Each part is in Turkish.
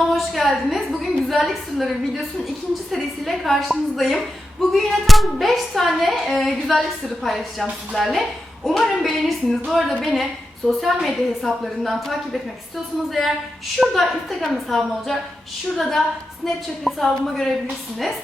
kanalıma hoş geldiniz. Bugün güzellik sırları videosunun ikinci serisiyle karşınızdayım. Bugün yine tam 5 tane e, güzellik sırrı paylaşacağım sizlerle. Umarım beğenirsiniz. Bu arada beni sosyal medya hesaplarından takip etmek istiyorsanız eğer şurada Instagram hesabım olacak. Şurada da Snapchat hesabımı görebilirsiniz.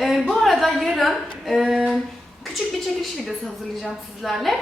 E, bu arada yarın e, küçük bir çekiliş videosu hazırlayacağım sizlerle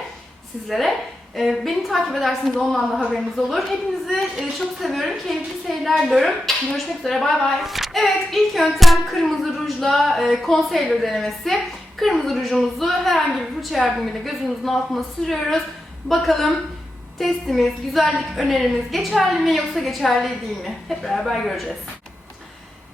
sizlere. Ee, Beni takip ederseniz ondan da haberiniz olur. Hepinizi e, çok seviyorum. Keyifli seyirler diliyorum. Görüşmek üzere. Bay bay. Evet ilk yöntem kırmızı rujla e, concealer denemesi. Kırmızı rujumuzu herhangi bir fırça yardımıyla gözümüzün altına sürüyoruz. Bakalım testimiz, güzellik önerimiz geçerli mi yoksa geçerli değil mi? Hep beraber göreceğiz.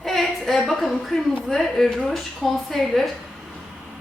Evet e, bakalım kırmızı e, ruj concealer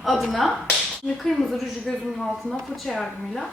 adına. Şimdi kırmızı ruju gözümün altına fırça yardımıyla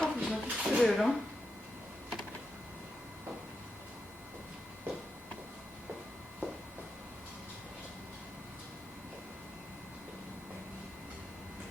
hafif hafif sürüyorum.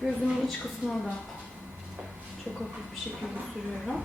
Gözümün iç kısmına da çok hafif bir şekilde sürüyorum.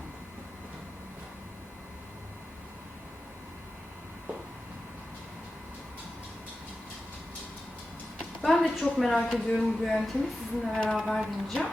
Ben de çok merak ediyorum bu yöntemi. Sizinle beraber deneyeceğim.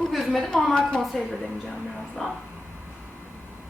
Bu gözüme de normal concealer deneyeceğim biraz daha.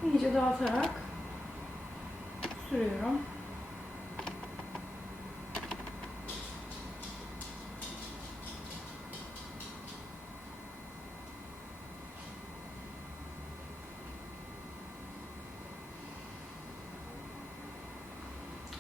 İyice dağıtarak sürüyorum.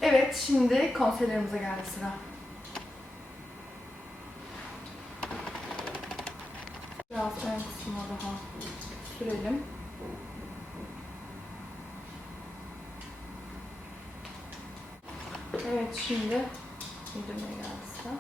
Evet, şimdi concealer'ımıza geldi sıra. Biraz ön kısmına daha sürelim. Evet şimdi indirmeye geldi sıra.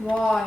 Vay.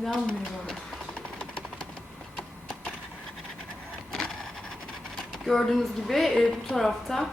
İnanmıyorum. Gördüğünüz gibi e, bu tarafta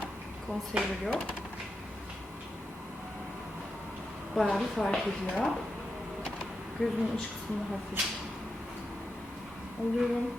concealer yok. Bayağı bir fark ediyor. Gözümün iç kısmını hafif alıyorum.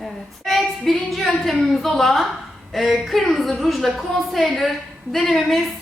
Evet. Evet, birinci yöntemimiz olan e, kırmızı rujla concealer denememiz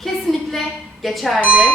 kesinlikle geçerli.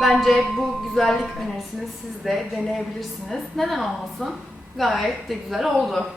Bence bu güzellik önerisini siz de deneyebilirsiniz. Neden olmasın? Gayet de güzel oldu.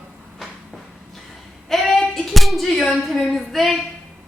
İkinci yöntemimizde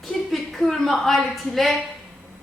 kirpik kıvırma aletiyle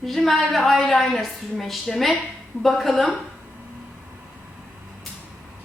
rimel ve eyeliner sürme işlemi. Bakalım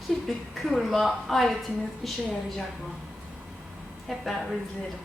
kirpik kıvırma aletimiz işe yarayacak mı? Hep beraber izleyelim.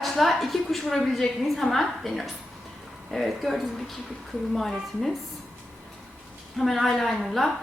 Başla iki kuş vurabilecek miyiz? Hemen deniyoruz. Evet gördüğünüz gibi kirpik kıvırma aletimiz. Hemen eyelinerla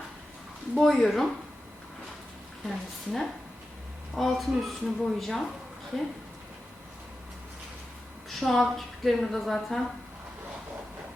boyuyorum kendisine. Altını üstünü boyayacağım ki şu an kirpiklerimde de zaten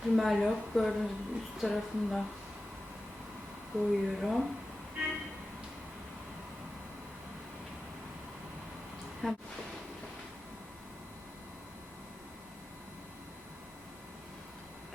rimel yok. Gördüğünüz gibi üst tarafını da boyuyorum. Hem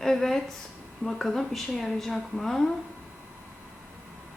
Evet. Bakalım işe yarayacak mı?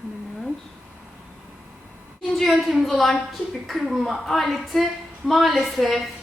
Deniyoruz. İkinci yöntemimiz olan kirpik kırpma aleti maalesef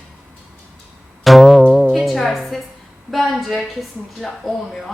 geçersiz. Bence kesinlikle olmuyor.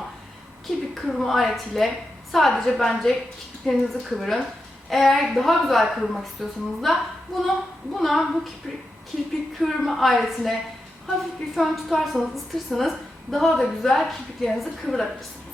Kirpik kıvırma aletiyle sadece bence kirpiklerinizi kıvırın. Eğer daha güzel kıvırmak istiyorsanız da bunu buna bu kirpik, kirpik kıvırma aletine hafif bir fön tutarsanız, ısıtırsanız daha da güzel kirpiklerinizi kıvırabilirsiniz.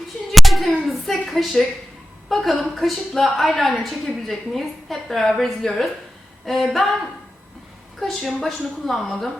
Üçüncü yöntemimiz ise kaşık. Bakalım kaşıkla eyeliner çekebilecek miyiz? Hep beraber izliyoruz. Ee, ben kaşığın başını kullanmadım.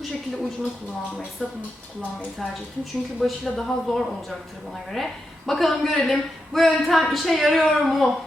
Bu şekilde ucunu kullanmayı, sapını kullanmayı tercih ettim. Çünkü başıyla daha zor olacaktır bana göre. Bakalım görelim bu yöntem işe yarıyor mu?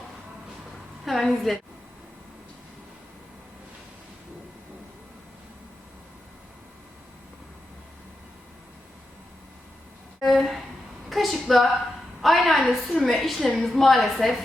Hemen izleyelim. Ee, kaşıkla eyeliner sürme işlemimiz maalesef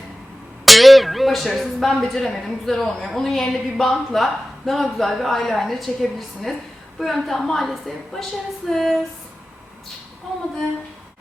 başarısız. Ben beceremedim, güzel olmuyor. Onun yerine bir bantla daha güzel bir eyeliner çekebilirsiniz. Bu yöntem maalesef başarısız. Olmadı.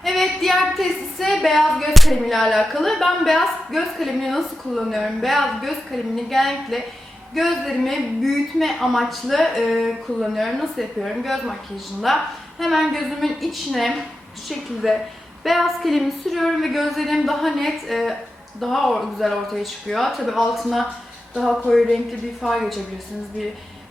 Evet diğer bir test ise beyaz göz kalemi ile alakalı. Ben beyaz göz kalemini nasıl kullanıyorum? Beyaz göz kalemini genellikle gözlerimi büyütme amaçlı e, kullanıyorum. Nasıl yapıyorum? Göz makyajında hemen gözümün içine şu şekilde beyaz kalemi sürüyorum ve gözlerim daha net, e, daha güzel ortaya çıkıyor. Tabii altına daha koyu renkli bir far geçebilirsiniz, bir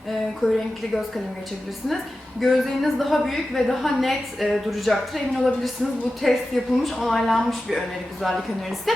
e, koyu renkli göz kalemi geçebilirsiniz. Gözleriniz daha büyük ve daha net e, duracaktır. Emin olabilirsiniz. Bu test yapılmış, onaylanmış bir öneri, güzellik önerisi.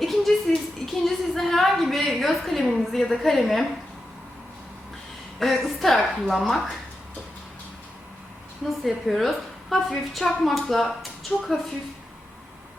İkincisi, ikincisi ise herhangi bir göz kaleminizi ya da kalemi e, ısıtarak kullanmak. Nasıl yapıyoruz? Hafif çakmakla çok hafif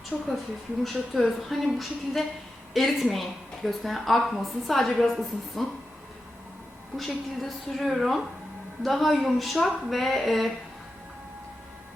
çok hafif yumuşatıyoruz. Hani bu şekilde eritmeyin. Kalemi akmasın. Sadece biraz ısınsın. Bu şekilde sürüyorum. Daha yumuşak ve e,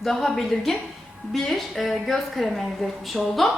daha belirgin bir e, göz kalemi elde etmiş oldum.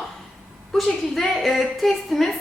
Bu şekilde e, testimiz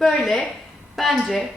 böyle. Bence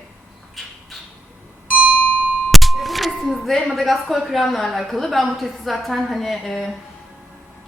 bu testimizde Madagaskar kremle alakalı. Ben bu testi zaten hani e,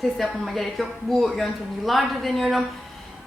test yapmama gerek yok. Bu yöntemi yıllardır deniyorum.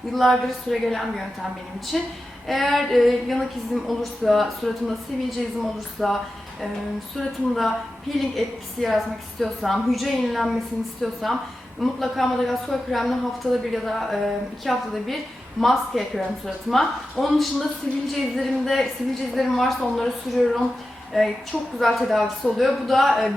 Yıllardır süre gelen bir yöntem benim için. Eğer e, yanık izim olursa, suratımda sivilce izim olursa, e, suratımda peeling etkisi yaratmak istiyorsam, hücre yenilenmesini istiyorsam mutlaka Madagaskar kremle haftada bir ya da e, iki haftada bir maske yapıyorum suratıma. Onun dışında sivilce izlerimde, sivilce izlerim varsa onları sürüyorum. E, çok güzel tedavisi oluyor. Bu da e,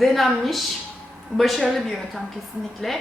denenmiş, başarılı bir yöntem kesinlikle.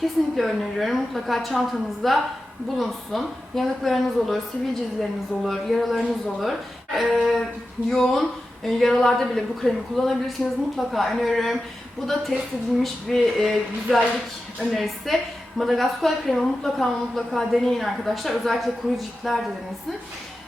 Kesinlikle öneriyorum. Mutlaka çantanızda bulunsun. Yanıklarınız olur, sivilce izleriniz olur, yaralarınız olur. Ee, yoğun e, yaralarda bile bu kremi kullanabilirsiniz. Mutlaka öneriyorum. Bu da test edilmiş bir e, güzellik önerisi. Madagaskar kremi mutlaka mutlaka deneyin arkadaşlar. Özellikle kuru ciltler de denesin.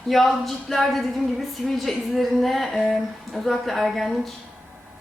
Yağlı ciltlerde dediğim gibi sivilce izlerine e, özellikle ergenlik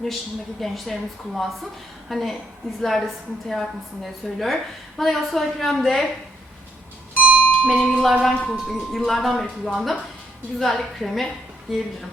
yaşındaki gençlerimiz kullansın. Hani izlerde sıkıntı yaratmasın diye söylüyorum. Madagaskar krem de benim yıllardan yıllardan beri kullandığım güzellik kremi diyebilirim.